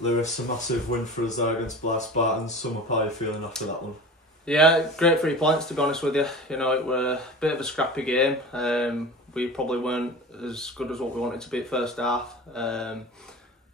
Lewis, a massive win for us there against Blyth Spartans. Sum up how you feeling after that one? Yeah, great three points to be honest with you. You know, it were a bit of a scrappy game. Um, we probably weren't as good as what we wanted to be at first half. Um,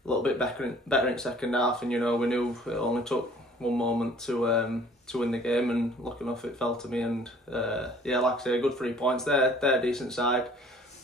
a little bit better in, better in second half, and you know we knew it only took one moment to um, to win the game, and lucky enough it fell to me. And uh, yeah, like I say, good three points. They're they're a decent side.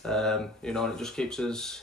Um, you know, and it just keeps us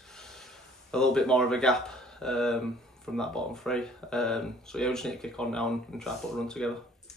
a little bit more of a gap um, from that bottom three. Um, so yeah, we just need to kick on now and, and try to put a run together.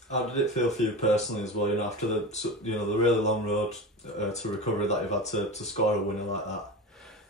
How did it feel for you personally as well? You know, after the you know the really long road uh, to recovery that you've had to, to score a winner like that.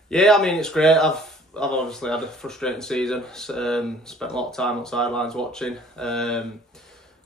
Yeah, I mean it's great. I've I've obviously had a frustrating season. Um, spent a lot of time on sidelines watching. Um,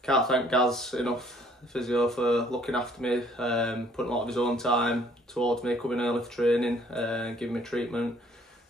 can't thank Gaz enough, physio, for looking after me, um, putting a lot of his own time towards me, coming early for training, uh, giving me treatment,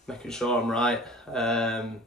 making sure I'm right. Um,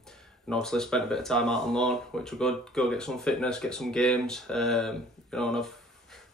and obviously spent a bit of time out on loan, which were good. Go get some fitness, get some games. Um, you know, and I've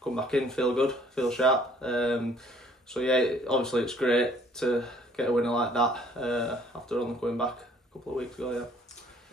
come back in, feel good, feel sharp. Um, so yeah, obviously it's great to get a winner like that uh, after only coming back a couple of weeks ago. Yeah.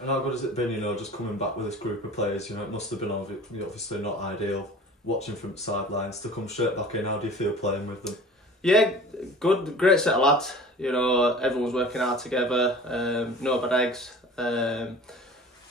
And how good has it been, you know, just coming back with this group of players? You know, it must have been obviously not ideal watching from sidelines to come straight back in. How do you feel playing with them? Yeah, good, great set of lads. You know, everyone's working hard together. Um, no bad eggs. Um,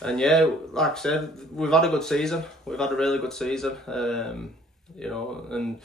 and yeah, like I said, we've had a good season. We've had a really good season. Um, you know, and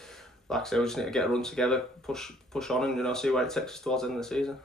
like I said, we just need to get a run together, push push on, and you know, see where it takes us towards the end of the season.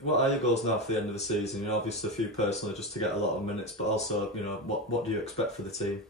What are your goals now for the end of the season? You know, obviously a few personally, just to get a lot of minutes, but also, you know, what what do you expect for the team?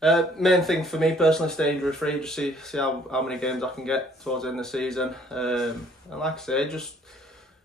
Uh, main thing for me personally, stay injury free. Just see see how, how many games I can get towards the end of the season. Um, and like I say, just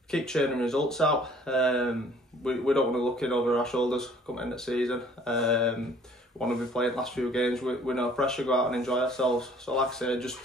keep churning results out. Um, we, we don't want to look in over our shoulders end of the season. Um, we want to be playing last few games with, with no pressure, go out and enjoy ourselves. So like I say, just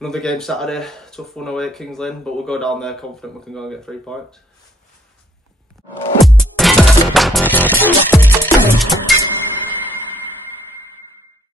another game Saturday, tough one away at Kings Lynn, but we'll go down there confident we can go and get three points.